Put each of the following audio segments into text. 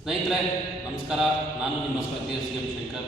ಸ್ನೇಹಿತರೆ, ನಮಸ್ಕಾರ. ನಾನು ನಿಮ್ಮ ಸ್ಪರ್ಧಿ ಸಿ ಎಂ. ಶಂಕರ್.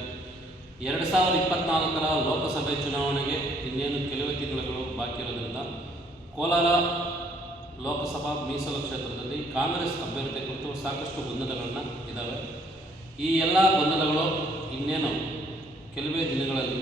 ಎರಡು ಸಾವಿರದ ಇಪ್ಪತ್ನಾಲ್ಕರ ಲೋಕಸಭೆ ಚುನಾವಣೆಗೆ ಇನ್ನೇನು ಕೆಲವೇ ತಿಂಗಳುಗಳು ಬಾಕಿ ಇರೋದ್ರಿಂದ ಕೋಲಾರ ಲೋಕಸಭಾ ಮೀಸಲು ಕ್ಷೇತ್ರದಲ್ಲಿ ಕಾಂಗ್ರೆಸ್ ಅಭ್ಯರ್ಥಿ ಕುರಿತು ಸಾಕಷ್ಟು ಗೊಂದಲಗಳನ್ನು ಇದ್ದಾವೆ ಈ ಎಲ್ಲ ಗೊಂದಲಗಳು ಇನ್ನೇನು ಕೆಲವೇ ದಿನಗಳಲ್ಲಿ,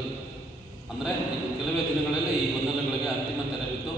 ಅಂದರೆ ಇನ್ನು ಕೆಲವೇ ದಿನಗಳಲ್ಲಿ ಈ ಗೊಂದಲಗಳಿಗೆ ಅಂತಿಮ ತೆರೆ ಬಿದ್ದು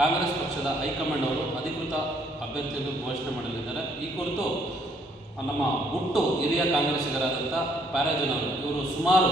ಕಾಂಗ್ರೆಸ್ ಪಕ್ಷದ ಹೈಕಮಾಂಡ್ ಅವರು ಅಧಿಕೃತ ಅಭ್ಯರ್ಥಿಯನ್ನು ಘೋಷಣೆ ಮಾಡಲಿದ್ದಾರೆ. ಈ ಕುರಿತು ನಮ್ಮ ಹುಟ್ಟು ಹಿರಿಯ ಕಾಂಗ್ರೆಸ್ಸಿಗರಾದಂಥ ಪ್ಯಾರಾಜನ್ ಅವರು ಇವರು ಸುಮಾರು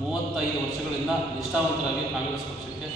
ಮೂವತ್ತೈದು ವರ್ಷಗಳಿಂದ ನಿಷ್ಠಾವಂತರಾಗಿ ಕಾಂಗ್ರೆಸ್ ಪಕ್ಷಕ್ಕೆ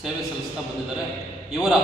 ಸೇವೆ ಸಲ್ಲಿಸ್ತಾ ಬಂದಿದ್ದಾರೆ. ಇವರ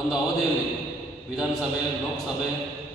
ಒಂದು ಅವಧಿಯಲ್ಲಿ ವಿಧಾನಸಭೆ, ಲೋಕಸಭೆ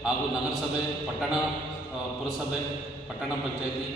ಹಾಗೂ ನಗರಸಭೆ, ಪಟ್ಟಣ ಪುರಸಭೆ, ಪಟ್ಟಣ ಪಂಚಾಯಿತಿ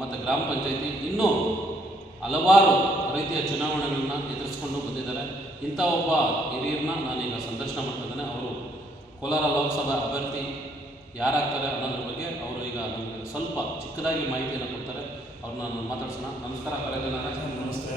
ಮತ್ತು ಗ್ರಾಮ ಪಂಚಾಯಿತಿ ಇನ್ನೂ ಹಲವಾರು ರೀತಿಯ ಚುನಾವಣೆಗಳನ್ನ ಎದುರಿಸ್ಕೊಂಡು ಬಂದಿದ್ದಾರೆ. ಇಂಥ ಒಬ್ಬ ಹಿರಿಯರನ್ನ ನಾನೀಗ ಸಂದರ್ಶನ ಮಾಡ್ತಿದ್ದೇನೆ ಅವರು ಕೋಲಾರ ಲೋಕಸಭಾ ಅಭ್ಯರ್ಥಿ ಯಾರಾಗ್ತಾರೆ ಅನ್ನೋದ್ರ ಬಗ್ಗೆ ಅವರು ಈಗ ನಮಗೆ ಸ್ವಲ್ಪ ಚಿಕ್ಕದಾಗಿ ಮಾಹಿತಿಯನ್ನು ಕೊಡ್ತಾರೆ. ಅವ್ರನ್ನ ನಾನು ಮಾತಾಡ್ಸೋಣ. ನಮಸ್ಕಾರ ಕರೆದನಾರ ನಮಸ್ತೆ.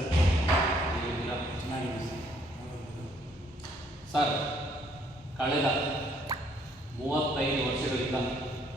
ಸರ್. ಕಳೆದ ಮೂವತ್ತೈದು ವರ್ಷಗಳಿಂದ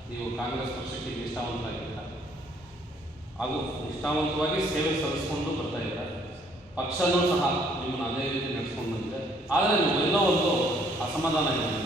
ನೀವು ಕಾಂಗ್ರೆಸ್ ಪಕ್ಷಕ್ಕೆ ನಿಷ್ಠಾವಂತರಾಗಿದ್ದೀರ? ಹಾಗೂ ನಿಷ್ಠಾವಂತವಾಗಿ ಸೇವೆ ಸಲ್ಲಿಸ್ಕೊಂಡು ಬರ್ತಾ ಇದ್ದಾರೆ? ಪಕ್ಷನೂ ಸಹ ನಿಮ್ಮನ್ನು ಅದೇ ರೀತಿ ನಡೆಸ್ಕೊಂಡು ಬಂದಿದೆ. ಆದರೆ ನೀವೆಲ್ಲೋ ಒಂದು ಅಸಮಾಧಾನ ಇದೆ.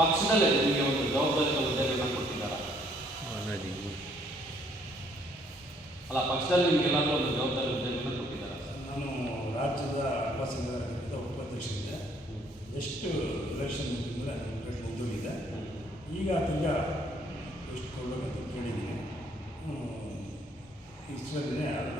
ಪಕ್ಷದಲ್ಲೇ ನಿಮಗೆ ಒಂದು ಜವಾಬ್ದಾರಿ ಹುದ್ದೆಗಳನ್ನ ಕೊಟ್ಟಿದ್ದಾರೆ? ಅಲ್ಲ ಪಕ್ಷದಲ್ಲಿ ನಿಮಗೆಲ್ಲಾದರೂ ಒಂದು ಜವಾಬ್ದಾರಿ ಹುದ್ದೆಗಳನ್ನ ಕೊಟ್ಟಿದ್ದಾರೆ? ನಾನು ರಾಜ್ಯದ ಯುವ ಸಂಘದ ಉಪಾಧ್ಯಕ್ಷರಿದ್ದೆ ಎಷ್ಟು ಎಲೆಕ್ಷನ್ ಮುಗಿದ್ರೆ ನಾನು ಮುಗಿದೋಗಿದೆ ಈಗ ತಿಂಗ ಎಷ್ಟು ಕೊಡಬೇಕಂತ ಕೇಳಿದ್ದೀನಿ. ಇಷ್ಟರಲ್ಲೇ ಅದು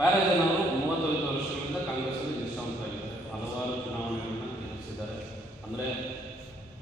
ಪ್ಯಾರಾಜನ್ ಅವರು ಮೂವತ್ತೈದು ವರ್ಷಗಳಿಂದ ಕಾಂಗ್ರೆಸ್ಸಲ್ಲಿ ನಿಷ್ಠಾವಂತರಾಗಿದ್ದಾರೆ. ಹಲವಾರು ಚುನಾವಣೆಗಳನ್ನ ಎದುರಿಸಿದ್ದಾರೆ. ಅಂದರೆ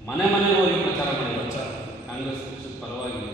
ಮನೆ ಮನೆಗೆ ಹೋಗಿ ಪ್ರಚಾರ ಮಾಡಿದ್ದಾರೆ. ಕಾಂಗ್ರೆಸ್ ಪಕ್ಷದ ಪರವಾಗಿ.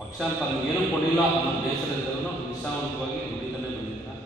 ಪಕ್ಷ ಅಂತ ಏನೂ ಕೊಡಿಲ್ಲ ಅನ್ನೋ ಬೇಸರದಲ್ಲೂ ನಿಷ್ಠಾವಂತವಾಗಿ ದುಡಿತಾನೆ ಬಂದಿದ್ದಾರೆ.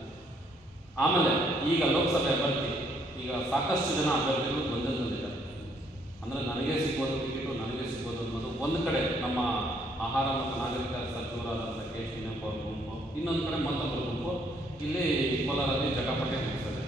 ಆಮೇಲೆ ಈಗ ಲೋಕಸಭೆ ಅಭ್ಯರ್ಥಿ ಈಗ ಸಾಕಷ್ಟು ಜನ ಅಭ್ಯರ್ಥಿಗಳು ಗೊಂದಲದಲ್ಲಿದ್ದಾರೆ. ಅಂದರೆ ನನಗೆ ಸಿಗ್ಬೋದು ಟಿಕೆಟು ನನಗೆ ಸಿಗ್ಬೋದು ಅನ್ನೋದು ಒಂದು ಕಡೆ ನಮ್ಮ ಆಹಾರ ಮತ್ತು ನಾಗರಿಕ ಸಚಿವರಾದಂಥ ಕೆ. ಶ್ರೀನಪ್ಪ ಅವ್ರ ಇನ್ನೊಂದು ಕಡೆ ಮತ ಗುಂಪು ಇಲ್ಲಿ ಕೋಲಾರಲ್ಲಿ ಜಟಾಪಟಿ ಹೋಗ್ತದೆ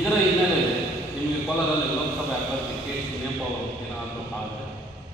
ಇದರ ಹಿನ್ನೆಲೆಯಲ್ಲಿ ನಿಮಗೆ ಕೋಲಾರಲ್ಲಿ ಲೋಕಸಭೆ ಅಭ್ಯರ್ಥಿ ಕೆ ಶ್ರೀನಪ್ಪ ಅವರು ಏನಾದರೂ ಆದರೆ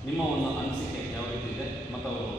ನಿಮ್ಮ ಒಂದು ಅನಿಸಿಕೆ ಯಾವ ರೀತಿ ಇದೆ? ಮತ್ತು ಅವರು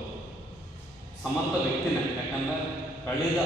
ಸಮರ್ಥ ವ್ಯಕ್ತಿನೇ. ಯಾಕಂದರೆ ಕಳೆದ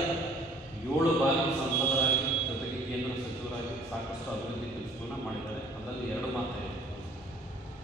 ಏಳು ಬಾರಿ ಸಂಸದರಾಗಿ ಜೊತೆಗೆ ಕೇಂದ್ರ ಸಚಿವರಾಗಿ ಸಾಕಷ್ಟು ಅಭಿವೃದ್ಧಿ ಕೆಲಸಗಳನ್ನ ಮಾಡಿದ್ದಾರೆ. ಅದರಲ್ಲಿ ಎರಡು ಮಾತಾಗಿದೆ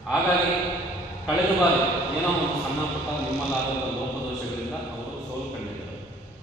ಹಾಗಾಗಿ ಕಳೆದ ಬಾರಿ ಏನೋ ಒಂದು ಸಣ್ಣ ಪುಟ್ಟ ನಿಮ್ಮಲ್ಲಾದ ಲೋಪದೋಷಗಳಿಂದ ಅವರು ಸೋಲು ಕಂಡಿದ್ದಾರೆ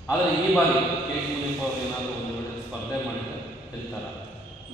ಆದರೆ ಈ ಬಾರಿ ಕೆ ಸಿ ಮುನಿಯಪ್ಪ ಅವರು ಏನಾದರೂ ಒಂದು ವೇಳೆ ಸ್ಪರ್ಧೆ ಮಾಡಿದರೆ ಗೆಲ್ತಾರ?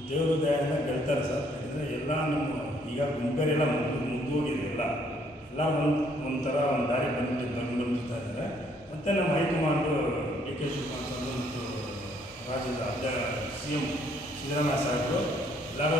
ದೇವ್ರ ದಯೆಯಿಂದ ಗೆಲ್ತಾರೆ ಸರ್. ಯಾಕಂದರೆ ಎಲ್ಲ ನಮ್ಮ ಈಗ ಗುಂಪೇರೆಲ್ಲ ಮುಗ್ದು ಮುಗ್ದೋಗಿದೆ ಎಲ್ಲ. ಎಲ್ಲ ಒಂದು, ಒಂಥರ ಒಂದು ದಾರಿ ಬಂದು ಬಂದು ಇದ್ದಾರೆ. ಮತ್ತು ನಮ್ಮ ಹೈಕಮಾಂಡು ಡಿ ಕೆ ಶಿವಕುಮಾರ್ ಮತ್ತು ರಾಜ್ಯದ ಅಧ್ಯ ಸಿ ಎಂ ಸಿದ್ದರಾಮಯ್ಯ ಸಾಹೇಬರು ಎಲ್ಲರೂ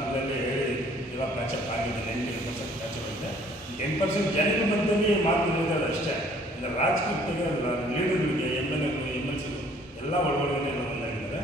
ಅಲ್ಲಲ್ಲೇ ಹೇಳಿ, ಎಲ್ಲ ಪ್ಯಾಚಪ್ ಆಗಿದೆ ನೈಂಟಿ ಪರ್ಸೆಂಟ್ ಪ್ಯಾಚಪ್ ಆಗಿದೆ. ಟೆನ್ ಪರ್ಸೆಂಟ್ ಜನರ ಮಧ್ಯದಲ್ಲಿ ಮಾತು ನಿಲ್ತಾರೆ ಅಷ್ಟೇ. ಅಂದರೆ ರಾಜಕೀಯ ಲೀಡರ್ಗಳಿಗೆ ಎಂ ಎಲ್ ಎಗಳು ಎಂ ಎಲ್ ಸಿಗಳು ಎಲ್ಲ ಒಳಗಡೆ ಎಲ್ಲ ಒಂದಾಗಿದ್ದಾರೆ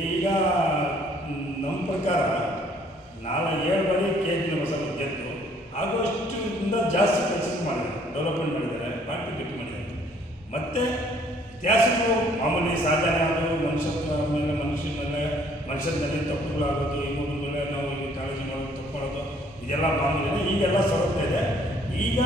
ಈಗ ಮ್, ನಮ್ಮ ಪ್ರಕಾರ ನಾಳೆ ಏಳು ಬಾರಿ ಕೆ ಪಿ ಬಸವ ಗೆದ್ದು ಆಗೋಷ್ಟಿಂದ ಜಾಸ್ತಿ ಕೆಲಸ ಮಾಡಿದ್ದಾರೆ ಡೆವಲಪ್ಮೆಂಟ್ ಮಾಡಿದ್ದಾರೆ ಪಾರ್ಟಿ ಗಟ್ಟಿ ಮಾಡಿದ್ದಾರೆ ಮತ್ತು ಇತಿಹಾಸಗಳು ಮಾಮೂಲಿ ಸಾಧನೆ ಆಗೋದು ಮನುಷ್ಯತ್ವ ಮೇಲೆ ಮನುಷ್ಯನ ಮೇಲೆ ಮನುಷ್ಯನ ಮೇಲೆ ತಪ್ಪುಗಳಾಗೋದು ಇನ್ನೊಬ್ಬರ ಮೇಲೆ ನಾವು ಈಗ ಕಾಳಜಿ ಮಾಡೋದು ತಪ್ಪು ಮಾಡೋದು ಇದೆಲ್ಲ ಮಾಮೂಲಿನೇ ಈಗೆಲ್ಲ ಸೌಲಭ್ಯ ಇದೆ ಈಗ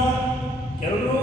ಕೆಲವರು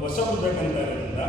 ಹೊಸಬ್ರು ಬೇಕಂತ ಇರೋದ್ರಿಂದ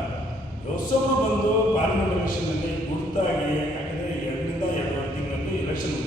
ಹೊಸಬ್ರು ಬಂದು ಪಾರ್ಲಿಮೆಂಟ್ ಎಲೆಕ್ಷನ್ನಲ್ಲಿ ಗುರುತಾಗಿ ಯಾಕಂದರೆ ಎರಡರಿಂದ ಎರಡು ತಿಂಗಳಲ್ಲಿ ಎಲೆಕ್ಷನ್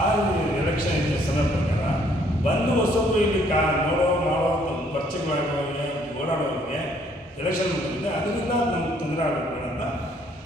ಆ ಎಲೆಕ್ಷನ್ ಇದ್ದ ಪ್ರಕಾರ ಬಂದು ಹೊಸಬ್ರು ಇಲ್ಲಿ ಕಾ, ನೋಡೋ ಮಾಡೋ ಪರಿಚಯಗಳಾಗೋರಿಗೆ ಓಡಾಡೋರಿಗೆ ಎಲೆಕ್ಷನ್ ಮುಗಿದಿದೆ. ಅದರಿಂದ ನಮ್ಗೆ ತೊಂದರೆ ಆಗಬೇಕು ಅಂತ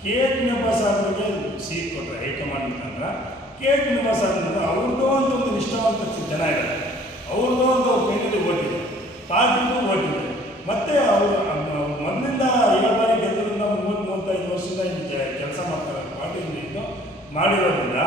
ಕೆ. ನಿವಾಸ ಅವರಿಗೆ ಸೀಟ್ ಕೊಟ್ಟರೆ ಹೈಕಮಾಂಡ್ ಮುಖಾಂತರ ಕೆ. ಶ್ರೀನಿವಾಸ ಅಂದ್ರೆ ಅವ್ರದ್ದು ಅಂತ ಒಂದು ನಿಷ್ಠಾವಂತ ಜನ ಇದೆ ಅವ್ರದ್ದು ಒಂದು ಕೈಯಲ್ಲಿ ಓಟಿದೆ ಪಾರ್ಟಿಗೂ ಓಟಿದೆ ಮತ್ತು ಅವರು ಮೊದಲಿಂದ ಏಳು ಬಾರಿ ಗೆದ್ದರಿಂದ ಮೂವತ್ತು ಮೂವತ್ತೈದು ವರ್ಷದಿಂದ ಕೆಲಸ ಮಾಡ್ತಾರೆ. ಮಾಡಿರೋದ್ರಿಂದ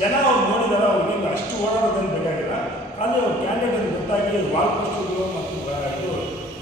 ಜನ ಅವ್ರು ನೋಡಿದಾರೆ ಅವ್ರಿಗೆ ಅಷ್ಟು ಓಡಾಡೋದೇನು ಬೇಕಾಗಿಲ್ಲ. ಅಲ್ಲಿ ಅವ್ರ ಕ್ಯಾಂಡಿಡೇಟ್ ಗೊತ್ತಾಗಿ ವಾಲ್ ಪೋಸ್ಟ್ಗಳು ಮತ್ತು ಇದು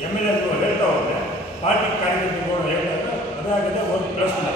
ಎಂ ಎಲ್ ಎಗಳು ಹೇಳ್ತಾ ಹೋದ್ರೆ ಪಾರ್ಟಿ ಕಾರ್ಯಕರ್ತರುಗಳು ಹೇಳ್ತಾರೆ ಅದಾಗಿದೆ ಒಂದು ಪ್ರಶ್ನೆ.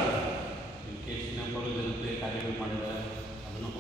ಕೆ ನಂಬರ್ ಜನಪ್ರಿಯ ಕಾರ್ಯಗಳು ಮಾಡಿದ್ದಾರೆ ಅದನ್ನು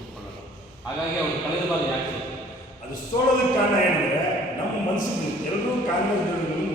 ಹಾಗಾಗಿ ಅವರು ಕಳೆದ ಬಾರಿ ಯಾಕೆ ಅದು ಸೋಳೋದಕ್ಕೆ ಕಾರಣ ಏನಂದರೆ ನಮ್ಮ ಮನಸ್ಸಿನಲ್ಲಿ ಎಲ್ಲರೂ ಕಾಂಗ್ರೆಸ್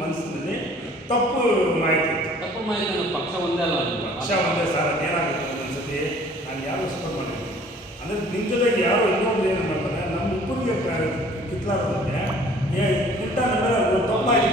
ಮನಸ್ಸಿನಲ್ಲಿ ತಪ್ಪು ಮಾಹಿತಿ ತಪ್ಪು ಮಾಹಿತಿ ಪಕ್ಷ ಒಂದೇ ಅಲ್ಲ ಪಕ್ಷ ಒಂದೇ ಸರ್ ಅದೇನಾಗುತ್ತೆ ಒಂದ್ಸತಿ ಯಾರು ಸಪೋರ್ಟ್ ಮಾಡಿಲ್ಲ ಅಂದರೆ ನಿಮ್ಮ ಜೊತೆಗೆ ಯಾರು ಇನ್ನೊಬ್ರು ಏನು ಮಾಡ್ತಾರೆ? ನಮ್ಮ ಇಬ್ಬರಿಗೆ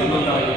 ಇನ್ನೊಂದಾಗಿದೆ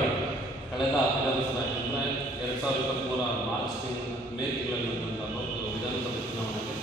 ಕಳೆದ ವಿಧಾನಸಭೆ ಅಂದರೆ ಎರಡು ಸಾವಿರದ ಮಾರ್ಚ್ ಮೇ ತಿಂಗಳಲ್ಲಿ ನಡೆದಂಥ ವಿಧಾನಸಭೆ ಚುನಾವಣೆಗೆ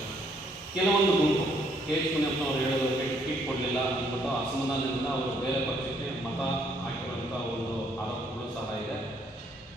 ಕೆಲವೊಂದು ಗುಂಪು, ಕೆ ಎಚ್ ಮುನಿಯಪ್ಪನವರು ಹೇಳೋದಕ್ಕೆ ಟಿಕೆಟ್ ಕೊಡಲಿಲ್ಲ ಅಂದ್ಬಿಟ್ಟು ಅಸಮಾಧಾನದಿಂದ ಅವರು ಬೇರೆ ಪಕ್ಷಕ್ಕೆ ಮತ ಹಾಕಿರುವಂಥ ಒಂದು ಆರೋಪಗಳು ಸಹ ಇದೆ.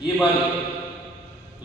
ಈ ಬಾರಿ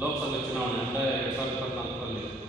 ಲೋಕಸಭೆ ಚುನಾವಣೆ ಅಂದರೆ ಎರಡು ಸಾವಿರದ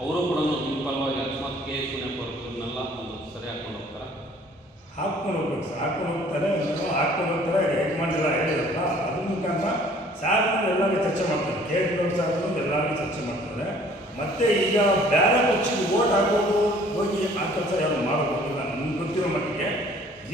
ಅವರು ಕೂಡ ನಿಮ್ಮ ಪರವಾಗಿ ಅಕಸ್ಮಾತ್ ಕೆ ಎಚ್ ಮುನಿಯಪ್ಪ ಒಂದು ಸರಿ ಹಾಕೊಂಡು ಹೋಗ್ತಾರೆ? ಹಾಕ್ಕೊಂಡು ಹೋಗ್ಬೇಕು ಸರ್. ಹಾಕ್ಕೊಂಡು ಹೋಗ್ತಾರೆ ಹಾಕ್ಕೊಂಡು ಹೋಗ್ತಾರೆ ಹೈಕಮಾಂಡ್ ಮಾಡಿಲ್ಲ ಹೇಳಿರಲ್ಲ ಅದ್ರ ಮುಖಾಂತರ ಸಾರ್ ಎಲ್ಲರಿಗೂ ಚರ್ಚೆ ಮಾಡ್ತಾರೆ. ಕೆ ಡಿ ಸಾರ್ ಎಲ್ಲರಿಗೂ ಚರ್ಚೆ ಮಾಡ್ತಾರೆ. ಮತ್ತೆ ಈಗ ಬೇರೆ ಪಕ್ಷಕ್ಕೆ ಓಟ್ ಹಾಕೋದು ಹೋಗಿ ಆ ಕೆಲಸ ಯಾರು ಮಾಡೋದಿಲ್ಲ ನಮ್ಗೆ ಗೊತ್ತಿರೋ ಮಟ್ಟಿಗೆ.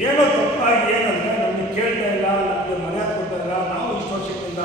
ಏನೋ ತಪ್ಪಾಗಿ ಏನಂದ್ರೆ ನಮಗೆ ಕೇಳ್ತಾ ಇಲ್ಲ ನಮಗೆ ಮರ್ಯಾದೆ ಕೊಡ್ತಾ ಇಲ್ಲ ನಾವು ಇಷ್ಟು ವರ್ಷದಿಂದ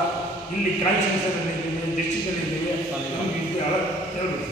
ಇಲ್ಲಿ ಕಾನ್ಸ್ಟಿಟ್ಯೂಷನಲ್ಲಿ ಇದ್ದೀವಿ ಡಿಸ್ಟಿಕಲ್ಲಿ ಇದ್ದೀವಿ ನಮ್ಗೆ ಎಲ್ಲ ಹೇಳ್ಬೇಕು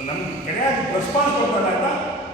ಸರ್ ನಮ್ಗೆ ಕರೆಯಾಗಿ ರೆಸ್ಪಾನ್ಸ್ ಕೊಡ್ತಾರೆ ಅಂತ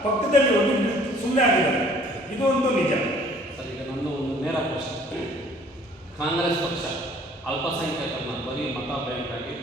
ಪಕ್ಕದಲ್ಲಿ ಒಂದು ಸುಮ್ಮನೆ ಆಗಿದ್ದಾರೆ ಇದು ಒಂದು ನಿಜ. ಸರ್ ಈಗ ನನ್ನ ಒಂದು ನೇರ ಪ್ರಶ್ನೆ. ಕಾಂಗ್ರೆಸ್ ಪಕ್ಷ ಅಲ್ಪಸಂಖ್ಯಾತರನ್ನ ಬರೀ ಮತ ಬ್ಯಾಂಕ್ ಆಗಿ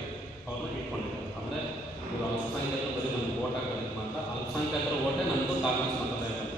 ಅವ್ರನ್ನ ಇಟ್ಕೊಂಡಿದ್ದಾರೆ. ಅಂದರೆ ಇವರು ಅಲ್ಪಸಂಖ್ಯಾತರು ಬರೀ ನಮ್ಗೆ ಓಟ್ ಹಾಕೋದಕ್ಕೆ ಮಾತ್ರ ಅಲ್ಪಸಂಖ್ಯಾತರ ಓಟೇ ನಮ್ಮದು ಕಾಂಗ್ರೆಸ್ ಮತ ಬ್ಯಾಂಕ್ ಅಂತ.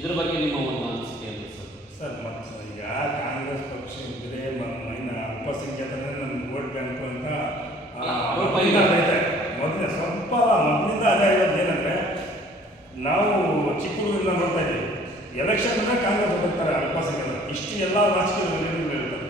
ಇದ್ರ ಬಗ್ಗೆ ನಿಮ್ಮ ಒಂದು ಅನಿಸಿಕೆ ಏನು ಸರ್? ಸರ್ ಮತ್ತು ಈಗ ಕಾಂಗ್ರೆಸ್ ಪಕ್ಷ ಇದ್ರೆ ಮೈನ ಅಲ್ಪಸಂಖ್ಯಾತರೇ ನಮ್ಗೆ ಓಟ್ ಬ್ಯಾಂಕು ಅಂತ ಆರೋಪ ಆರೋಪ ನಾವು ಚಿಕ್ಕ ಹುಡುಗರಿಂದ ನೋಡ್ತಾ ಇದ್ದೀವಿ. ಎಲೆಕ್ಷನ್ ಅಂದರೆ ಕಾಂಗ್ರೆಸ್ ಹೋಗ್ತಾರೆ ಅಲ್ಪಸಂಖ್ಯಾತ ಇಷ್ಟು ಎಲ್ಲ ರಾಜಕೀಯ ಹೇಳ್ತಾರೆ.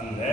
ಅಂದರೆ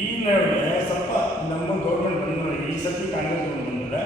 ಈ ನಡುವೆ ಸ್ವಲ್ಪ ನಮ್ಮ ಗೌರ್ಮೆಂಟ್ ಬಂದ ಈ ಸತಿ ಕಾಂಗ್ರೆಸ್ ಗೌರ್ಮೆಂಟ್ ಬಂದರೆ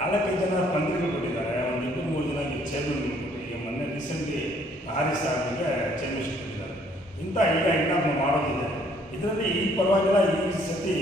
ನಾಲ್ಕೈದು ಜನ ಮಂತ್ರಿಗಳು ಕೊಟ್ಟಿದ್ದಾರೆ. ಒಂದು ಇಬ್ಬರು ಮೂರು ಜನ ಚೇರ್ಮನ್ ಕೊಟ್ಟಿದ್ದಾರೆ ಈಗ ಮೊನ್ನೆ ರೀಸೆಂಟ್ಲಿ ಹಾರಿಸ್ ಅವರಿಗೆ ಚೇರ್ಮನ್ಶಿಪ್ ಕೊಟ್ಟಿದ್ದಾರೆ. ಇಂಥ ಈಗ ಇನ್ನೂ ಮಾಡೋದಿದೆ. ಇದರಲ್ಲಿ ಈ ಪರವಾಗಿಲ್ಲ, ಈ ಸತಿ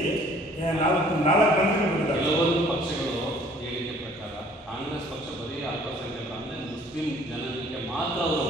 ನಾಲ್ಕು ನಾಲ್ಕು ಮಂತ್ರಿಗಳು ಕೊಟ್ಟಿದ್ದಾರೆ. ಕೆಲವೊಂದು ಪಕ್ಷಗಳು ಹೇಳಿಕೆ ಪ್ರಕಾರ ಕಾಂಗ್ರೆಸ್ ಪಕ್ಷ ಬರೀ ಅಲ್ಪಸಂಖ್ಯಾತ ಅಂದರೆ ಮುಸ್ಲಿಂ ಜನರಿಗೆ ಮಾತ್ರ ಅವರು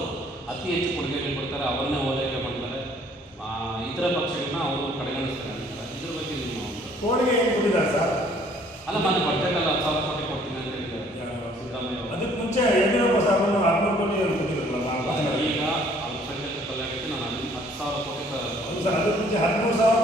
ಅತಿ ಹೆಚ್ಚು ಕೊಡುಗೆಗಳು ಕೊಡ್ತಾರೆ ಅವರನ್ನೇ ಓದಕ್ಕೆ ಮಾಡ್ತಾರೆ. ಇತರ ಪಕ್ಷಗಳನ್ನ ಅವರು ಕಡೆಗಣಿಸ್ತಾರೆ ಇದ್ರ ಬಗ್ಗೆ ನಿಮ್ಮ ಕೊಡುಗೆ ಏನು ಕೊಟ್ಟಿದ್ದಾರೆ ಸರ್? ಅಲ್ಲ ಮತ್ತೆ ಬಡ್ಜೆಟ್ ಎಲ್ಲ ಹತ್ತು ಸಾವಿರ ಕೋಟಿ ಕೊಡ್ತೀನಿ ಅಂತ ಹೇಳಿದ್ದಾರೆ. ಸಿದ್ದರಾಮಯ್ಯ ಅವರು. ಅದಕ್ಕೆ ಮುಂಚೆ ಯಡಿಯೂರಪ್ಪ ಸಾಹೇಬನ್ನು ಹದಿಮೂರು ಕೋಟಿ ಕೊಟ್ಟಿರಲ್ಲ ಈಗ ಅವ್ರ. ಈಗ ಕಲ್ಯಾಣಕ್ಕೆ ನಾನು ಹತ್ತು ಸಾವಿರ ಕೋಟಿ ಸರ್ ಅದಕ್ಕೆ ಮುಂಚೆ ಹದಿಮೂರು ಸಾವಿರ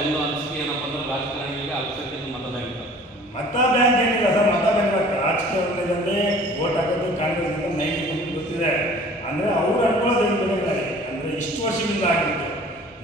ಒಂದು ಅನಿಸಿಕೆ ಏನಪ್ಪ ಅಂದ್ರೆ ರಾಜಕಾರಣಿಗಳಿಗೆ ಅಲ್ಪಸಂಖ್ಯಾತ ಮತ ಬ್ಯಾಂಕ್ ಮತ ಬ್ಯಾಂಕ್ ಏನಿಲ್ಲ ಸರ್ ಮತ ಬ್ಯಾಂಕ್ ರಾಜಕೀಯ ಓಟ್ ಹಾಕೋದು ಕಾಂಗ್ರೆಸ್ ನೈಂಟಿ ಪರ್ಸೆಂಟ್ ಗೊತ್ತಿದೆ ಅಂದರೆ ಅವ್ರು ಅನ್ಕೊಳ್ಳೋದು ಏನು ಬಂದಿದ್ದಾರೆ ಅಂದರೆ ಇಷ್ಟು ವರ್ಷದಿಂದ ಆಗಿತ್ತು.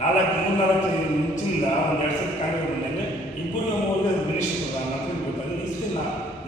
ನಾಲ್ಕು ಮೂರು ನಾಲ್ಕು ಮುಂಚಿನಿಂದ ಒಂದು ಎರಡು ಸತಿ ಕಾಂಗ್ರೆಸ್ ಬಂದಲ್ಲಿ ಇಬ್ಬರಿಗೆ ಮೂರಿಗೆ ಮಿನಿಸ್ಟರ್ ಮಂತ್ರಿ ಕೊಡ್ತಾರೆ ಇಷ್ಟಿಲ್ಲ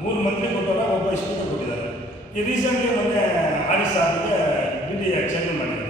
ಮೂರು ಮಂತ್ರಿ ಕೊಟ್ಟಾಗ ಒಬ್ಬ ಸ್ಪೀಕರ್ ಕೊಟ್ಟಿದ್ದಾರೆ ಈ ರೀಸೆಂಟ್ಲಿ ಮೊನ್ನೆ ಆರಿಸ್ ಸಾಹೇಬ್ಗೆ ಬಿ ಡಿ ಚೇರ್ಮನ್ ಮಾಡಿದ್ದಾರೆ.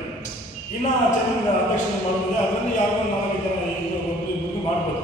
ಇನ್ನು ಚೇರ್ಮನ್ ಅಧ್ಯಕ್ಷ ಮಾಡಿದ್ರೆ ಅದರಲ್ಲಿ ಯಾರು ನಾಲ್ಕು ಜನ ಒಬ್ಬರು ಇಬ್ಬರು ಮಾಡ್ಬೋದು.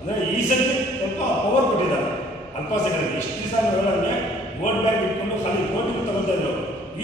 ಅಂದರೆ ಈ ಸತಿ ಸ್ವಲ್ಪ ಪವರ್ ಕೊಟ್ಟಿದ್ದಾರೆ. ಅಲ್ಪಸಂಖ್ಯಾತರಿಗೆ ಇಷ್ಟು ದಿವಸ ಹೇಳೋಂಗೆ ವೋಟ್ ಬ್ಯಾಂಕ್ ಇಟ್ಕೊಂಡು ಖಾಲಿ ವೋಟಿಗೆ ತಗೊಳ್ತಾ ಇದ್ರು.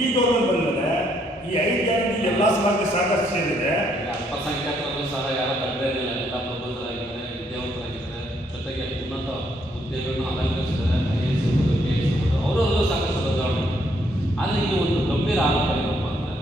ಈ ಗೌರ್ಮೆಂಟ್ ಬಂದಮೇಲೆ ಈ ಐದು ಗ್ಯಾರಂಟಿ ಎಲ್ಲ ಸಮಾಜಕ್ಕೆ ಸಾಕಷ್ಟು ಸೇರಿದೆ ಅಲ್ಪಸಂಖ್ಯಾತರಲ್ಲೂ ಸಹ ಯಾರ ಇಲ್ಲ ಎಲ್ಲ ಪ್ರಬುದ್ಧರಾಗಿದ್ದಾರೆ, ವಿದ್ಯಾವಂತರಾಗಿದ್ದಾರೆ. ಜೊತೆಗೆ ಉನ್ನತ ಹುದ್ದೆಗಳನ್ನು ಅಲಂಕರಿಸಿದ್ದಾರೆ ಐ ಎಸ್ ಇರ್ಬೋದು ಕೆ ಎಸ್ ಇರ್ಬೋದು ಅವರಲ್ಲೂ ಸಾಕಷ್ಟು ಬದಲಾವಣೆ ಆದರೆ ಈಗ ಒಂದು ಗಂಭೀರ ಆರೋಪ ಏನಪ್ಪ ಅಂದರೆ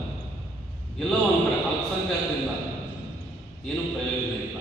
ಎಲ್ಲೋ ಒಂದು ಕಡೆ ಅಲ್ಪಸಂಖ್ಯಾತರಿಂದ ಏನೂ ಪ್ರಯೋಜನ ಇಲ್ಲ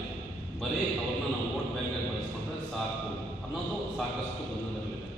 ಬರೀ ಅವ್ರನ್ನ ನಾವು ವೋಟ್ ಬ್ಯಾಂಕಾಗಿ ಬಳಸ್ಕೊಂಡ್ರೆ ಸಾಕು ಅನ್ನೋದು ಸಾಕಷ್ಟು ಗೊಂದಲಗಳಿದೆ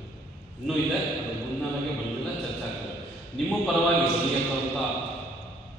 ಇನ್ನೂ ಇದೆ ಅದು ಮುನ್ನೆಲೆಗೆ ಬಂದಿಲ್ಲ ಚರ್ಚೆ ಆಗ್ತದೆ ನಿಮ್ಮ ಪರವಾಗಿ ಧ್ವನಿಯಂತ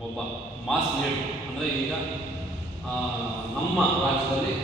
ಒಬ್ಬ ಮಾಸ್ ಅಂದರೆ ಈಗ ನಮ್ಮ ರಾಜ್ಯದಲ್ಲಿ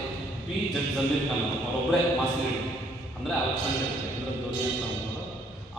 ಪಿ ಜಡ್ ಜಮೀರ್ ಖಾನ್ ಅವರು ಅವರೊಬ್ಬರೇ ಮಾಸ್ ಲೀಡರ್ ಅಂದರೆ ಅಲ್ಪಸಂಖ್ಯಾತ ಕೇಂದ್ರ ಧ್ವನಿ ಅಂತ ಅಂದ್ಬಿಟ್ಟು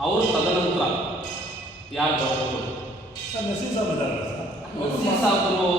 ಅವರು ತದನಂತರ ಯಾರು ಜವಾಬ್ದಾರ ಸರ್ ನಸೀರ್ ಸಾಬ್ ಸರ್? ನಸೀರ್ ಸಾಹೇಬರು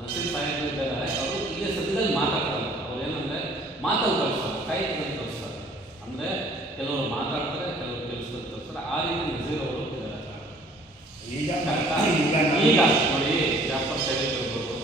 ನಸೀರ್ ಸಾಹೇಬರು ಇದ್ದಾರೆ. ಅವರು ಈಗ ಸದ್ಯದಲ್ಲಿ ಮಾತಾಡ್ತಾರೆ. ಅವ್ರು ಏನಂದರೆ ಮಾತನ್ನು ಕಳಿಸ್ತಾರೆ ಕಾಯ್ದಲ್ಲಿ ಕಳಿಸ್ತಾರೆ. ಅಂದರೆ ಕೆಲವರು ಮಾತಾಡ್ತಾರೆ ಕೆಲವರು ಕೆಲಸದಲ್ಲಿ ಕಳಿಸ್ತಾರೆ. ಆ ರೀತಿ ನಸೀರ್ ಅವರು ಈಗ? ಈಗ ಈಗ ನೋಡಿ ಜಾಫರ್ ಶರೀಫ್ ಇರ್ಬೋದು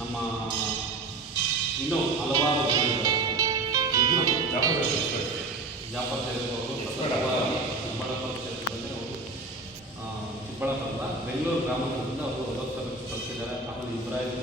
ನಮ್ಮ ಇನ್ನೂ ಹಲವಾರು ಜನರಿದ್ದಾರೆ. ಇನ್ನು ಶರೀಫ್ ಅವರು ಚಿಕ್ಕಬಳ್ಳಾಪುರ ಕ್ಷೇತ್ರದಲ್ಲಿ ಅವರು ಆ, ಚಿಕ್ಕಬಳ್ಳಾಪುರದ ಬೆಂಗಳೂರು ಗ್ರಾಮದಿಂದ ಅವರು ಲೋಕಸಭೆ ಸ್ಪರ್ಧಿಸಿದ್ದಾರೆ ಆಮೇಲೆ ಇಬ್ರಾಹಿಂ.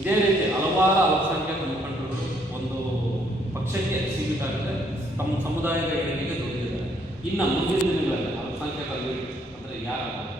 ಇದೇ ರೀತಿ ಹಲವಾರು ಅಲ್ಪಸಂಖ್ಯಾತ ಮುಖಂಡರು ಒಂದು ಪಕ್ಷಕ್ಕೆ ಸೀಮಿತ ಆಗಿದೆ ತಮ್ಮ ಸಮುದಾಯದ ಏಳಿಗೆಗೆ ದುಡಿದಿದ್ದಾರೆ ಇನ್ನು ಮುಂದಿನ ದಿನಗಳಲ್ಲಿ ಅಲ್ಪಸಂಖ್ಯಾತ ಅಂದರೆ ಯಾರಾಗ್ತಾರೆ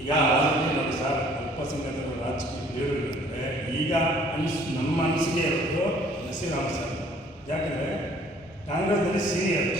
ಈಗ ಆಲ್ರೆಡಿ ನೋಡಿ ಸರ್ ಅಲ್ಪಸಂಖ್ಯಾತರ ರಾಜಕೀಯ ಬೇರೆ ಈಗ ಅನಿಸ್ ನಮ್ಮ ಅನಿಸಿಕೆ ಇರೋದು ನಸೀರ್ ಅಹಮದ್ ಸರ್ ಯಾಕಂದರೆ ಕಾಂಗ್ರೆಸ್ನಲ್ಲಿ ಸೀನಿಯರ್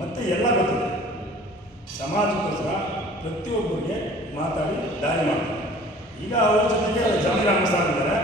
ಮತ್ತು ಎಲ್ಲ ಗೊತ್ತಿದೆ. ಸಮಾಜಕ್ಕೋಸ್ಕರ ಪ್ರತಿಯೊಬ್ಬರಿಗೆ ಮಾತಾಡಿ ದಾರಿ ಮಾಡ್ತಾರೆ. ಈಗ ಅವ್ರ ಜೊತೆಗೆ ಜಮೀರ್ ಅಹಮದ್ ಇದ್ದಾರೆ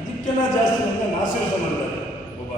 ಇದಕ್ಕೆಲ್ಲ ಜಾಸ್ತಿ ಅಂತ ನಾಸಿರ್ ಮಾಡಿದ್ದಾರೆ ಇದ್ದಾರೆ ಒಬ್ಬ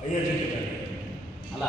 ಹೈ ಎಜುಕೇಟೆಡ್ ಅಲ್ಲ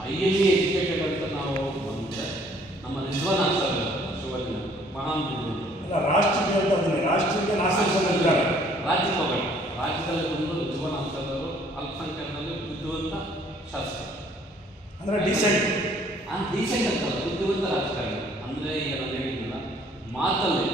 ಹೈಲಿ ಎಜುಕೇಟೆಡ್ ಅಂತ ನಾವು ಬಂದರೆ ನಮ್ಮ ನಿಜವಾದ ಶಿವಾಜಿನ ಮಹಾನ್ ವಿದ್ವಾಂಸರು. ಅಲ್ಲ ರಾಷ್ಟ್ರಕ್ಕೆ ಅಂತ ಅದನ್ನೇ ರಾಷ್ಟ್ರಕ್ಕೆ ನಾಶಿಸ್ಕೊಂಡಿದ್ದಾರೆ ರಾಜ್ಯಕ್ಕೆ ಹೋಗೋಣ ರಾಜ್ಯದಲ್ಲಿ ಬಂದು ರಿಜ್ವಾನ್ ಆಗ್ತಾರವರು ಅಲ್ಪಸಂಖ್ಯಾತರಲ್ಲಿ ಬುದ್ಧಿವಂತ ಶಾಸಕ ಅಂದರೆ ಡೀಸೆಂಟ್ ಆ ಡೀಸೆಂಟ್ ಅಂತಲ್ಲ ಬುದ್ಧಿವಂತ ರಾಜಕಾರಣಿ. ಅಂದರೆ ಈಗ ನಾನು ಹೇಳಿದ್ನಲ್ಲ ಮಾತಲ್ಲಿ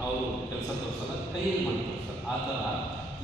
ಅವರು ಕೆಲಸ ತೋರಿಸಲ್ಲ ಕೈಯಲ್ಲಿ ಮಾಡಿ ತೋರಿಸ್ತಾರೆ ಆ ಥರ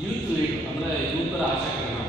ಯೂತ್ ಲೀಡರ್ ಅಂದರೆ ಯುವಕರ ಆಶಾಕಿರಣ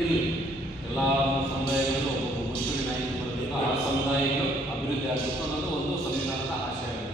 ಇರಲಿ ಎಲ್ಲ ಸಮುದಾಯಗಳು ಒಬ್ಬೊಬ್ಬ ಮುಸ್ಲಿಂ ನಾಯಕರು ಬರಬೇಕು ಆ ಸಮುದಾಯಗಳು ಅಭಿವೃದ್ಧಿ ಆಗಬೇಕು ಅನ್ನೋದು ಒಂದು ಸಂವಿಧಾನದ ಆಶಯಗಳು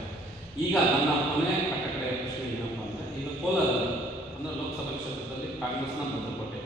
ಈಗ ನನ್ನ ಕೊನೆ ಕಟ್ಟಕಡೆ ಪ್ರಶ್ನೆ ಏನಪ್ಪ ಅಂದರೆ ಈಗ ಕೋಲಾರದಲ್ಲಿ ಅಂದರೆ ಲೋಕಸಭಾ ಕ್ಷೇತ್ರದಲ್ಲಿ ಕಾಂಗ್ರೆಸ್ನ ಭದ್ರಕೋಟೆ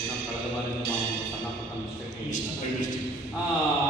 ಏನೋ ಕಳೆದ ಬಾರಿ ನಮ್ಮ ಒಂದು ಸಣ್ಣ ಪುಟ್ಟ ಮಿಸ್ಟೇಕ್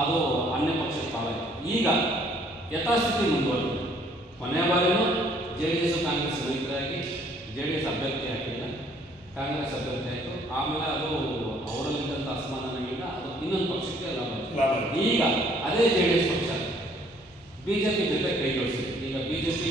ಅದು ಅನ್ಯ ಪಕ್ಷದ ಪಾಲಾಯಿತು ಈಗ ಯಥಾಸ್ಥಿತಿ ಮುಂದುವರೆದಿದೆ. ಕೊನೆಯ ಬಾರಿಯೂ ಜೆ ಡಿ ಎಸ್ ಕಾಂಗ್ರೆಸ್ ರೈತರಾಗಿ ಜೆ ಡಿ ಎಸ್ ಅಭ್ಯರ್ಥಿ ಹಾಕಿಲ್ಲ ಕಾಂಗ್ರೆಸ್ ಅಭ್ಯರ್ಥಿ ಆಯಿತು. ಆಮೇಲೆ ಅದು ಅವರಲ್ಲಿದ್ದಂಥ ಅಸಮಾಧಾನಗಳಿಂದ ಅದು ಇನ್ನೊಂದು ಪಕ್ಷಕ್ಕೆ ಲಾಭ. ಈಗ ಅದೇ ಜೆ ಡಿ ಎಸ್ ಪಕ್ಷ ಬಿ ಜೆ ಪಿ ಜೊತೆ ಕೈ ಜೋಡಿಸಿದೆ. ಈಗ B J P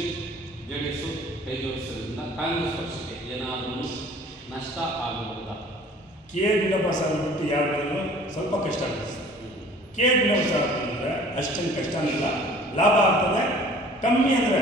J D S ಕೈ ಜೋಡಿಸೋದ್ರಿಂದ ಕಾಂಗ್ರೆಸ್ ಪಕ್ಷಕ್ಕೆ ಏನಾದರೂ ನಷ್ಟ ಆಗಬಹುದಾ ಕೆ ವಿನೋಬ ಸಾರ್ ಬಿಟ್ಟು ಯಾರು ಸ್ವಲ್ಪ ಕಷ್ಟ ಆಗುತ್ತೆ. ಸರ್ ಕೆ ವಿನೋಬ ಸಾರ್ ಅಂದರೆ ಅಷ್ಟೊಂದು ಕಷ್ಟ ಇಲ್ಲ ಲಾಭ ಆಗ್ತದೆ ಕಮ್ಮಿ ಅಂದರೆ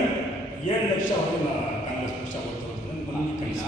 ಏಳು ಲಕ್ಷ ಹೊರಗಿನ ಕಾಂಗ್ರೆಸ್ ಪಕ್ಷ ಬರ್ತಿರೋದು ನಮಗೆ ಕನಿಷ್ಠ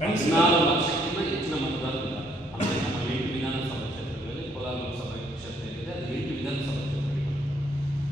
ಕನಿಷ್ಠ ಹದಿನಾರು ಲಕ್ಷಕ್ಕಿಂತ ಹೆಚ್ಚಿನ ಮತದಾರರಿದ್ದಾರೆ ಅಂದರೆ ನಮ್ಮ ಎಂಟು ವಿಧಾನಸಭಾ ಕ್ಷೇತ್ರಗಳಲ್ಲಿ ಕೋಲಾರ ಲೋಕಸಭಾ ಕ್ಷೇತ್ರ ಏನಿದೆ ಅದು ಎಂಟು ವಿಧಾನಸಭಾ ಕ್ಷೇತ್ರಗಳಿವೆ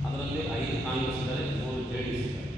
ಅದರಲ್ಲಿ ಐದು ಕಾಂಗ್ರೆಸ್ ಇದ್ದಾರೆ ಮೂರು ಜೆ ಡಿ ಎಸ್ ಇದ್ದಾರೆ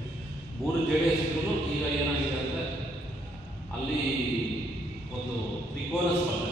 ಮೂರು ಜೆ ಡಿ ಎಸ್ ಇದ್ರೂ ಈಗ ಏನಾಗಿದೆ ಅಂದರೆ ಅಲ್ಲಿ ಒಂದು ತ್ರಿಕೋನ ಸ್ಪರ್ಧೆ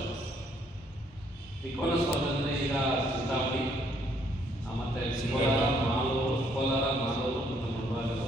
ತ್ರಿಕೋನ ಸ್ಪರ್ಧೆ ಅಂದರೆ ಈಗ ಸಿದ್ದಾಪುರಿ ಮತ್ತು ಕೋಲಾರ ಮಾಲೂರು ಕೋಲಾರ ಮಾಲೂರು ಮತ್ತು ಮುಳಬಾಗಿಲು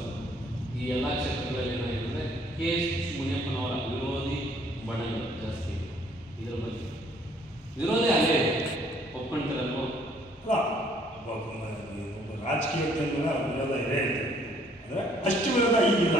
ಈ ಎಲ್ಲ ಕ್ಷೇತ್ರಗಳಲ್ಲಿ ಏನಾಗಿದೆ ಅಂದರೆ ಕೆ ಎಸ್ ಮುನಿಯಪ್ಪನವರ ವಿರೋಧಿ ಬಣಗಳು ಜಾಸ್ತಿ ಇದೆ ಇದ್ರ ಬಗ್ಗೆ ವಿರೋಧಿ ಅಲ್ಲೇ ಒಪ್ಕೊಂತೀರಲ್ವೋ ಅಲ್ಲ ಒಬ್ಬ ಒಬ್ಬ ರಾಜಕೀಯಕ್ಕೆ ವಿರೋಧ ಇದೆ ಅಂದರೆ ಅಷ್ಟು ವಿರೋಧ ಈಗಿಲ್ಲ.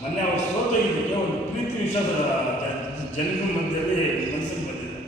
ಮೊನ್ನೆ ಅವರು ಸೋತೋಗಿದ್ದಕ್ಕೆ ಒಂದು ಪ್ರೀತಿ ವಿಶ್ವಾಸ ಜನರ ಮಧ್ಯದಲ್ಲಿ ಮನಸ್ಸಿಗೆ ಬಂದಿದೆ.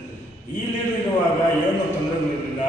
ಈ ಲೀಡರ್ ಇರುವಾಗ ಏನು ತೊಂದರೆಗಳಿರಲಿಲ್ಲ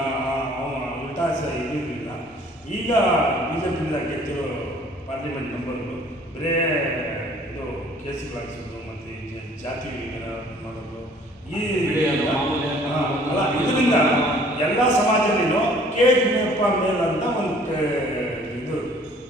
ಉಲ್ಟಾಸ ಇರಲಿಲ್ಲ. ಈಗ ಬಿ ಜೆ ಪಿಯಿಂದ ಗೆದ್ದಿರೋ ಪಾರ್ಲಿಮೆಂಟ್ ಮೆಂಬರ್ಗಳು ಬರೇ ಇದು ಕೇಸುಗಳಾಗಿಸೋದು ಮತ್ತು ಮತ್ತೆ ಜಾತಿ ಮಾಡೋದು. ಈ ಇದರಿಂದ ಎಲ್ಲ ಸಮಾಜದಲ್ಲಿನೂ ಕೆ ವಿನಯಪ್ಪ ಮೇಲಂತ ಒಂದು ಇದು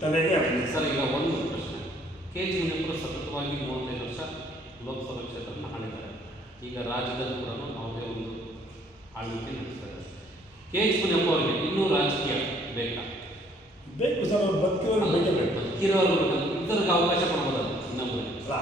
ತಲೆಗೆ. ಸರ್ ಈಗ ಒಂದು ಪ್ರಶ್ನೆ. ಕೆ ಜಿ ಮುನಿಯಪ್ಪರು ಸತತವಾಗಿ ಮೂವತ್ತೈದು ವರ್ಷ ಲೋಕಸಭಾ ಕ್ಷೇತ್ರನ ಆಳಿದ್ದಾರೆ. ಈಗ ರಾಜ್ಯದಲ್ಲಿ ಕೂಡ ಯಾವುದೇ ಒಂದು ಆಳ್ವಿಕೆ ನಡೆಸ್ತಾರೆ ಕೆ ಜಿ ಮುನಿಯಪ್ಪ ಅವರಿಗೆ ಇನ್ನೂ ರಾಜಕೀಯ ಬೇಕಾ? ಬೇಕು ಸರ್ ಅವ್ರು ಬದುಕಿರೋರು ಬೇಕೇ ಬೇಕು. ಬದುಕಿರೋರು ಇದ್ದರಿಗೆ ಅವಕಾಶ ಕೊಡ್ಬೋದು ನಮ್ಮ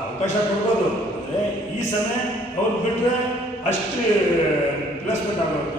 ಅವಕಾಶ ಕೊಡ್ಬೋದು. ಅಂದರೆ ಈ ಸಮಯ ಅವ್ರು ಬಿಟ್ಟರೆ ಅಷ್ಟು ಪ್ಲೇಸ್ಮೆಂಟ್ ಆಗೋದು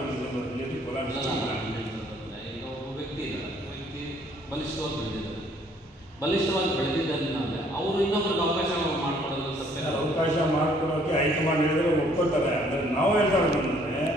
ಕೋಲಾರ ಇಲ್ಲ, district ನಾನು ಅಲ್ಲಿ. ಹೇಳ್ತಿರೋದಂದ್ರೆ ಈಗ ಒಬ್ಬ ವ್ಯಕ್ತಿ ಇದ್ದಾರೆ ವ್ಯಕ್ತಿ ಬಲಿಷ್ಠವಾಗಿ ಬೆಳೆದಿದ್ದಾರೆ. ಬಲಿಷ್ಠವಾಗಿ ಬೆಳೆದಿದ್ದರಿಂದ ಅವರು ಇನ್ನೊಬ್ಬರಿಗೆ ಅವಕಾಶ ಮಾಡಿಕೊಡೋದು ಅವಕಾಶ ಮಾಡಿಕೊಡೋಕ್ಕೆ ಹೈಕಮಾಂಡ್ ಹೇಳಿದ್ರೆ ಒಪ್ಕೊಳ್ತಾರೆ. ಅಂದರೆ ನಾವು ಹೇಳ್ತಾ ಕಮಾಂಡ್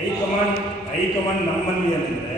ಹೈಕಮಾಂಡ್ ಹೈಕಮಾಂಡ್ ನಮ್ಮಲ್ಲಿ ಅಂದರೆ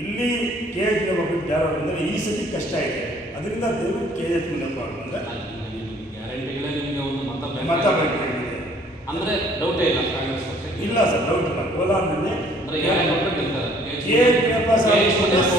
ಇಲ್ಲಿ ಕೆ ಎಚ್ ಬಿಟ್ಟು ಯಾರು ಅಂದರೆ ಈ ಸತಿ ಕಷ್ಟ ಇದೆ. ಅದರಿಂದ ದೇವರು ಕೆ ಎಚ್ ಅವರು ಅಂದರೆ ಗ್ಯಾರಂಟಿಗಳೇ ನಿಮಗೆ ಒಂದು ಮತ ಮತ ಬೇಕು ಬೇಕಾಗಿದೆ. ಅಂದ್ರೆ ಡೌಟೇ ಇಲ್ಲ ಕಾಂಗ್ರೆಸ್ ಪಕ್ಷ ಇಲ್ಲ ಸರ್ ಡೌಟ್ ಇಲ್ಲ. ಕೋಲಾರದಲ್ಲಿ ಅಂದ್ರೆ ಗೆಲ್ತಾರೆ ಕೆ ಎಚ್ ಮುನಿಯಪ್ಪ ಸರ್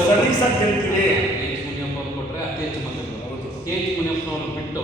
ಸಲೀಸಾಗಿ ಗೆಲ್ತೀವಿ ಕೆ ಎಚ್ ಮುನಿಯಪ್ಪ ಅವರು ಕೊಟ್ಟರೆ ಅತಿ ಹೆಚ್ಚು ಮತಗಳು ಹೌದು. ಕೆ ಎಚ್ ಮುನಿಯಪ್ಪನವರು ಬಿಟ್ಟು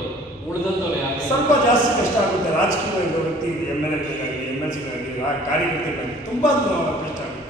ಉಳಿದಂಥವ್ರು ಯಾರು? ಸ್ವಲ್ಪ ಜಾಸ್ತಿ ಕಷ್ಟ ಆಗುತ್ತೆ. ರಾಜಕೀಯ ವ್ಯಕ್ತಿ ಎಂ ಎಲ್ ಎಗಳಿಗಾಗಲಿ ಎಂ ಎಲ್ ಸಿಗಾಗಲಿ ಕಾರ್ಯಕರ್ತರಿಗಾಗಲಿ ತುಂಬ ಕಷ್ಟ ಆಗುತ್ತೆ.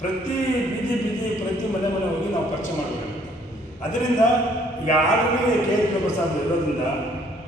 ಪ್ರತಿ ಬೀದಿ ಬೀದಿ ಪ್ರತಿ ಮನೆ ಮನೆ ಹೋಗಿ ನಾವು ಖರ್ಚು ಮಾಡಬೇಕಾಗುತ್ತೆ ಅದರಿಂದ ಈಗ ಆಲ್ರೆಡಿ ಕೆ ಎಚ್ ಪ್ರಸಾದ್ ಇರೋದ್ರಿಂದ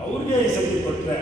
ಅವ್ರಿಗೆ ಈ ಸತಿ ಕೊಟ್ಟರೆ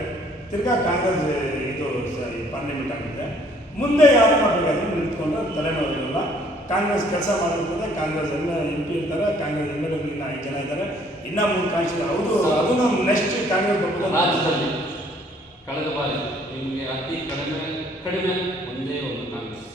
ತಿರ್ಗಾ ಕಾಂಗ್ರೆಸ್ ಇದು ಪಾರ್ಲಿಮೆಂಟ್ ಆಗುತ್ತೆ. ಮುಂದೆ ಯಾರನ್ನ ಬೇಕಾದ್ರೂ ನಿಂತ್ಕೊಂಡ್ರೆ ತಲೆನೋವಿರಲ್ಲ. ಕಾಂಗ್ರೆಸ್ ಕೆಲಸ ಮಾಡಿರ್ತದೆ ಕಾಂಗ್ರೆಸ್ ಎಲ್ಲ ಎಂ ಪಿ ಇರ್ತಾರೆ ಕಾಂಗ್ರೆಸ್ ಎಲ್ಲ ಎಲ್ ಇನ್ನ ಐದು ಜನ ಇದ್ದಾರೆ. ಇನ್ನೂ ಮೂರು ಕಾಣಿಸಿದೆ ಅವರು ಅದನ್ನು ನೆಕ್ಸ್ಟ್ ಕಾಂಗ್ರೆಸ್. ರಾಜ್ಯದಲ್ಲಿ ಕಳೆದ ಬಾರಿ ನಿಮಗೆ ಅತಿ ಕಡಿಮೆ ಕಡಿಮೆ ಒಂದೇ ಒಂದು ಕಾಂಗ್ರೆಸ್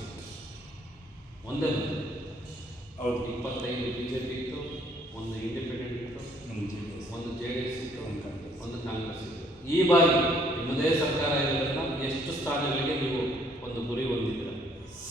ಒಂದೇ ಒಂದು. ಹೌದು. ಇಪ್ಪತ್ತೈದು ಬಿ ಜೆ ಪಿ ಇತ್ತು ಒಂದು ಇಂಡಿಪೆಂಡೆಂಟ್ ಇತ್ತು ಒಂದು ಜೆ ಡಿ ಎಸ್ ಇತ್ತು ಒಂದು ಕಾಂಗ್ರೆಸ್. ಒಂದು ಕಾಂಗ್ರೆಸ್ ಇತ್ತು. ಈ ಬಾರಿ ನಿಮ್ಮದೇ ಸರ್ಕಾರ ಇರೋದ್ರಿಂದ ಎಷ್ಟು ಸ್ಥಾನಗಳಿಗೆ ನೀವು ಒಂದು ಗುರಿ ಹೊಂದಿದ್ದೀರ?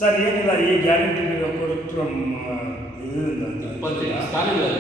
ಸರ್ ಏನಿಲ್ಲ ಈ ಗ್ಯಾರಂಟಿ ನೀವು ಕೊಟ್ಟರು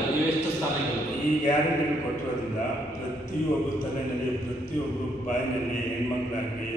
ನೀವು ಎಷ್ಟು ಸ್ಥಾನ ಗೆಲ್ಬೋದು? ಈ ಗ್ಯಾರಂಟಿಗಳು ಕೊಟ್ಟಿರೋದ್ರಿಂದ ಪ್ರತಿಯೊಬ್ಬ ತಲೆಯಲ್ಲಿ ಪ್ರತಿಯೊಬ್ಬರು ಬಾಯಿನಲ್ಲಿ ಹೆಣ್ಮಕ್ಳಾಗಲಿ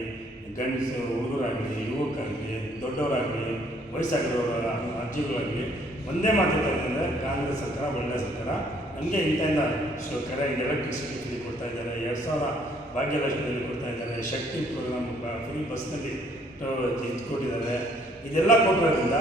ಗಂಡಸು ಹುಡುಗರಾಗಲಿ ಯುವಕರಾಗಲಿ ದೊಡ್ಡವರಾಗಲಿ ವಯಸ್ಸಾಗಿರೋರ ಅಜ್ಜಿಗಳಾಗಲಿ ಒಂದೇ ಮಾತಾಡ್ತಾರೆ ಕಾಂಗ್ರೆಸ್ ಸರ್ಕಾರ ಒಳ್ಳೆ ಸರ್ಕಾರ. ನಮಗೆ ಇಂಥಯಿಂದ ಸರ್ಕಾರ ಕರೆ ಎಲೆಕ್ಟ್ರಿಸಿಟಿ ಫ್ರೀ ಕೊಡ್ತಾ ಇದ್ದಾರೆ. ಎರಡು ಸಾವಿರ ಭಾಗ್ಯಲಕ್ಷ್ಮಿಯಲ್ಲಿ ಕೊಡ್ತಾ ಇದ್ದಾರೆ. ಶಕ್ತಿ ಪ್ರೋಗ್ರಾಮ್ ಫ್ರೀ ಬಸ್ನಲ್ಲಿ ಇದು ಕೊಟ್ಟಿದ್ದಾರೆ ಇದೆಲ್ಲ ಕೊಟ್ಟಿರೋದ್ರಿಂದ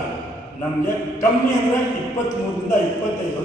ನಮಗೆ ಕಮ್ಮಿ ಅಂದರೆ ಇಪ್ಪತ್ತ್ಮೂರರಿಂದ ಇಪ್ಪತ್ತೈದು.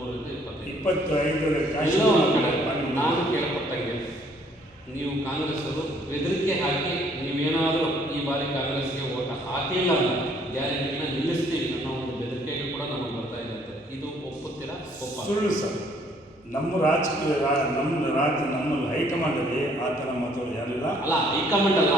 ವರೆಗೆ ಇಪ್ಪತ್ತೈದು ನಾನು ಕೇಳಪಟ್ಟಂಗೆ ನೀವು ಕಾಂಗ್ರೆಸ್ಸರು ಬೆದರಿಕೆ ಹಾಕಿ ನೀವೇನಾದರೂ ಈ ಬಾರಿ ಕಾಂಗ್ರೆಸ್ಗೆ ಓಟ ಹಾಕಿಲ್ಲ ಅಂದರೆ ಗ್ಯಾರಂಟಿನ ನಿಲ್ಲಿಸ್ತೀವಿ ಅನ್ನೋ ಒಂದು ಬೆದರಿಕೆಗೆ ಕೂಡ ನಮಗೆ ಬರ್ತಾ ಇದೆ ಅಂತೆ. ಇದು ಒಪ್ಪುತ್ತೀರಾ? ಒಪ್ಪ ಸುಳ್ಳು ಸರ್. ನಮ್ಮ ರಾಜಕೀಯ ನಮ್ಮ ರಾಜ್ಯ ನಮ್ಮ ಹೈಕಮಾಂಡಲ್ಲಿ ಆ ಥರ ಮಾತು ಯಾರಿಲ್ಲ. ಅಲ್ಲ ಹೈಕಮಾಂಡ್ ಅಲ್ಲ.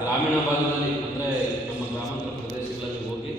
ಗ್ರಾಮೀಣ ಭಾಗದಲ್ಲಿ ಅಂದರೆ ನಮ್ಮ ಗ್ರಾಮಾಂತರ ಪ್ರದೇಶಗಳಲ್ಲಿ ಹೋಗಿ,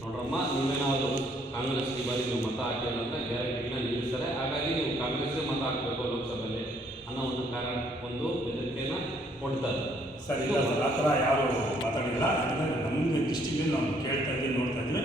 ನೋಡ್ರಮ್ಮ, ನೀವೇನಾದರೂ ಕಾಂಗ್ರೆಸ್ ಈ ಬಾರಿ ನೀವು ಮತ ಹಾಕಿಲ್ಲ ಅಂತ ಗ್ಯಾರಂಟಿನ ನಿಲ್ಲಿಸ್ತಾರೆ. ಹಾಗಾಗಿ ನೀವು ಕಾಂಗ್ರೆಸ್ಗೆ ಮತ ಹಾಕಬೇಕು ಲೋಕಸಭೆಯಲ್ಲಿ ಅನ್ನೋ ಒಂದು ಕಾರಣ ಒಂದು ಬೆದರಿಕೆನ ಕೊಡ್ತಾರೆ. ಸರ್, ಇಲ್ಲ ಆ ಥರ ಯಾರು ಮಾತಾಡಿಲ್ಲ. ಯಾಕಂದರೆ ನಮಗೆ ದೃಷ್ಟಿಯಲ್ಲಿ ನಾವು ಕೇಳ್ತಾ ಇದ್ದೀವಿ, ನೋಡ್ತಾ ಇದ್ದೀವಿ.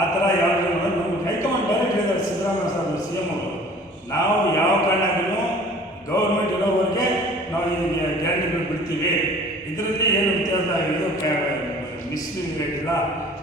ಆ ಥರ ಯಾರು ನಮ್ಮ ಹೈಕಮಾಂಡ್ ಡೈರೆಕ್ಟ್ ಹೇಳಿದ್ದಾರೆ ಸಿದ್ದರಾಮಯ್ಯ ಸರ್ ಸಿ ಎಂ ಅವರು. ನಾವು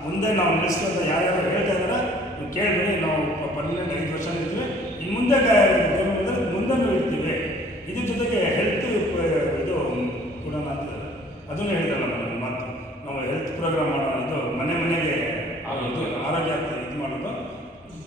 ಮುಂದೆ ನಾವು ನಡೆಸ್ಕೊಂತ ಯಾರ್ಯಾರು ಹೇಳ್ತಾ ಇದ್ದಾರೆ ಕೇಳಬೇಡಿ, ನಾವು ಪರ್ಮನೆಂಟ್ ಐದು ವರ್ಷ ಇರ್ತೀವಿ. ಇನ್ನು ಮುಂದೆ ಮುಂದೆ ಇರ್ತೀವಿ. ಇದ್ರ ಜೊತೆಗೆ ಹೆಲ್ತ್ ಇದು ಕೂಡ ಅಂತ ಅದನ್ನು ಹೇಳಿದಲ್ಲ ನಮ್ಮ ಮಾತು. ನಾವು ಹೆಲ್ತ್ ಪ್ರೋಗ್ರಾಮ್ ಮಾಡೋಣ ಇದು ಮನೆ ಮನೆಗೆ ಆಗೋದು, ಆರೋಗ್ಯ ಇದು ಮಾಡೋದು.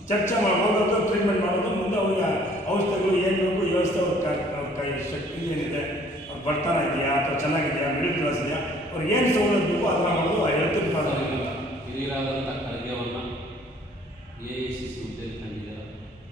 ಚರ್ಚೆ ಮಾಡೋದು ಟ್ರೀಟ್ಮೆಂಟ್ ಮಾಡೋದು. ಮುಂದೆ ಅವ್ರಿಗೆ ಔಷಧಿಗಳು ಏನು ಬೇಕು ವ್ಯವಸ್ಥೆ ಅವ್ರ ಕೈ ಶಕ್ತಿ ಏನಿದೆ, ಅವ್ರ ಇದೆಯಾ ಅಥವಾ ಚೆನ್ನಾಗಿದೆಯಾ ಮಿಡಲ್ ಕ್ಲಾಸ್ ಇದೆಯಾ, ಅವ್ರಿಗೆ ಏನು ಸೌಲಭ್ಯ ಬೇಕು ಅದನ್ನ ಮಾಡೋದು ಆ ಹೆಲ್ತ್ ಡಿಪಾರ್ಟ್ಮೆಂಟ್ ಹಿರಿಯರಾದಂಥ ಖರ್ಗೆಯವ್ರನ್ನ ಎ ಐ ಸಿ ಸಿ ಹುದ್ದೆಯಲ್ಲಿ ಕಂಡಿದ್ದಾರೆ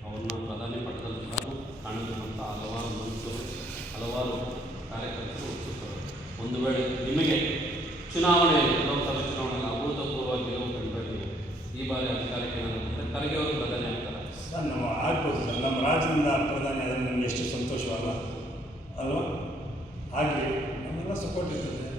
ಅವ್ರನ್ನ ಪ್ರಧಾನಿ ಪಟ್ಟದಲ್ಲಿ ಕೂಡ ಕಾಣಬೇಕಂತ ಹಲವಾರು ಮನುಷ್ಯರು ಹಲವಾರು ಕಾರ್ಯಕರ್ತರು ಉತ್ಸುಕರು ಒಂದು ವೇಳೆ ನಿಮಗೆ ಚುನಾವಣೆಯಲ್ಲಿ ಲೋಕಸಭೆ ಚುನಾವಣೆ ಅಭೂತಪೂರ್ವ ಗೆಲುವು ಕಂಡುಬರಿ ಈ ಬಾರಿ ಅಧಿಕಾರಕ್ಕೆ ಖರ್ಗೆ ಅವರು ಪ್ರಧಾನಿ ಆಗ್ತಾರೆ. ಸರ್ ನಾವು ಆಗ್ಬೋದು ಸರ್. ನಮ್ಮ ರಾಜ್ಯದಿಂದ ಪ್ರಧಾನಿ ಆದರೆ ನಮ್ಗೆ ಎಷ್ಟು ಸಂತೋಷವಲ್ಲ? ಅಲ್ವಾ? ಹಾಗೆ ನಮ್ಮೆಲ್ಲ ಸಪೋರ್ಟ್ ಇರ್ತದೆ.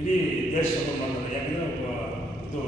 ಇಡೀ ದೇಶ ಸಪೋರ್ಟ್ ಮಾಡ್ತಾರೆ ಯಾಕಂದರೆ ಒಬ್ಬ ಇದು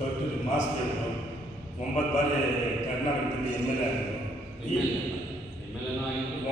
ದೊಡ್ಡ ಮಾಸ್ ಬೇಕು ಒಂಬತ್ತು ಬಾರಿ ಕರ್ನಾಟಕದಲ್ಲಿ ಎಂ ಎಲ್ ಎ ಆಗಿದ್ರು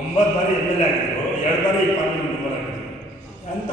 ಒಂಬತ್ತು ಬಾರಿ ಎಂ ಎಲ್ ಎ ಆಗಿದ್ರು ಎರಡು ಬಾರಿ ಪಾರ್ಲಿಮೆಂಟ್ ಮೆಂಬರ್ ಅಂತ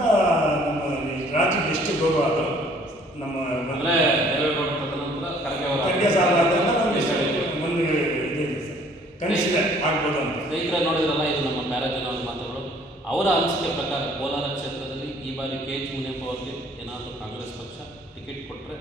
ನಮ್ಮ ರಾಜ್ಯಕ್ಕೆ ಎಷ್ಟು ಗೌರವ ಅದು ನಮ್ಮ ಖರ್ಗೆ ಸಾಲ ಆದ್ದರಿಂದ ನಮ್ಗೆ ಎಷ್ಟು ಮುಂದೆ ಇದಿದೆ ಸರ್ ಕನಿಷ್ಠ ಆಗ್ಬೋದು ಅಂತ. ಸ್ನೇಹಿತರೆ ನೋಡಿದ್ರಲ್ಲ ಇದು ನಮ್ಮ ಪ್ಯಾರಾಜನ್ ಅವರ ಮಾತುಗಳು. ಅವರ ಅನಿಸಿಕೆ ಪ್ರಕಾರ ಕೋಲಾರ ಕ್ಷೇತ್ರದಲ್ಲಿ ಈ ಬಾರಿ ಕೆ ಎಚ್ ಮುನಿಯಪ್ಪ ಅವರಿಗೆ ಏನಾದರೂ ಕಾಂಗ್ರೆಸ್ ಪಕ್ಷ ಟಿಕೆಟ್ ಕೊಟ್ಟರೆ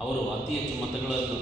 ಅವರು ಅತಿ ಹೆಚ್ಚು ಮತಗಳನ್ನು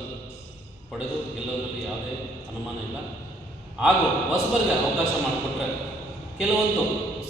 ಪಡೆದು ಗೆಲ್ಲೋದ್ರಲ್ಲಿ ಯಾವುದೇ ಅನುಮಾನ ಇಲ್ಲ. ಹಾಗೂ ಹೊಸಬರಿಗೆ ಅವಕಾಶ ಮಾಡಿಕೊಟ್ರೆ ಕೆಲವೊಂದು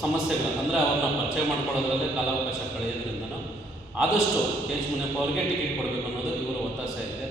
ಸಮಸ್ಯೆಗಳು, ಅಂದರೆ ಅವ್ರನ್ನ ಪರಿಚಯ ಮಾಡ್ಕೊಳ್ಳೋದ್ರಲ್ಲೇ ಕಾಲಾವಕಾಶ ಕಳೆಯೋದ್ರಿಂದನೂ ಆದಷ್ಟು ಕೆ ಎಚ್ ಮುನಿಯಪ್ಪ ಅವರಿಗೆ ಟಿಕೆಟ್ ಕೊಡಬೇಕು ಅನ್ನೋದು ಇವರ ಒತ್ತಾಸ ಇದೆ.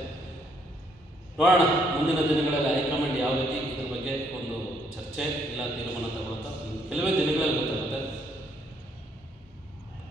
ನೋಡೋಣ, ಮುಂದಿನ ದಿನಗಳಲ್ಲಿ ಹೈಕಮಾಂಡ್ ಯಾವ ರೀತಿ ಇದ್ರ ಬಗ್ಗೆ ಒಂದು ಚರ್ಚೆ ಇಲ್ಲ ತೀರ್ಮಾನ ತಗೊಳ್ತಾ ಕೆಲವೇ ದಿನಗಳಲ್ಲಿ ಗೊತ್ತಾಗುತ್ತೆ.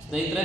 ಸ್ನೇಹಿತರೆ,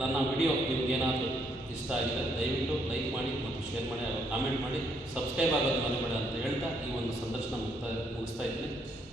ನನ್ನ ವಿಡಿಯೋ ನಿಮ್ಗೇನಾದರೂ ಇಷ್ಟ ಆಗಿದೆ ದಯವಿಟ್ಟು ಲೈಕ್ ಮಾಡಿ ಮತ್ತು ಶೇರ್ ಮಾಡಿ ಕಾಮೆಂಟ್ ಮಾಡಿ. ಸಬ್ಸ್ಕ್ರೈಬ್ ಆಗೋದು ಮನೆ ಅಂತ ಹೇಳ್ತಾ ಈ ಒಂದು ಸಂದರ್ಶನ ಮುಗ್ತಾ, ಮುಗಿಸ್ತಾ ಇದ್ದೀನಿ.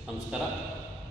ನಮಸ್ಕಾರ.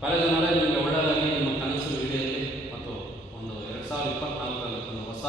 ಪ್ಯಾರೇಜನವರೇ ನಿಮಗೆ ಒಳ್ಳೆಯದಾಗಿ ನಿಮ್ಮ ಕನಸು ವಿಡಿಯೋದಲ್ಲಿ ಮತ್ತು ಒಂದು ಎರಡು ಸಾವಿರದ ಇಪ್ಪತ್ನಾಲ್ಕರಲ್ಲಿ ಒಂದು ಹೊಸ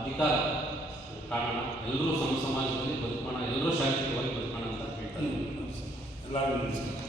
ಅಧಿಕಾರ ಕಾರಣ ಎಲ್ಲರೂ ಸಮ ಸಮಾಜದಲ್ಲಿ ಬದುಕೋಣ, ಎಲ್ಲರೂ ಶಾಂತಿಯುತವಾಗಿ ಬದುಕೋಣ ಅಂತ ಹೇಳ್ತಾರೆ. ಎಲ್ಲರಿಗೂ ನಮಸ್ಕಾರ.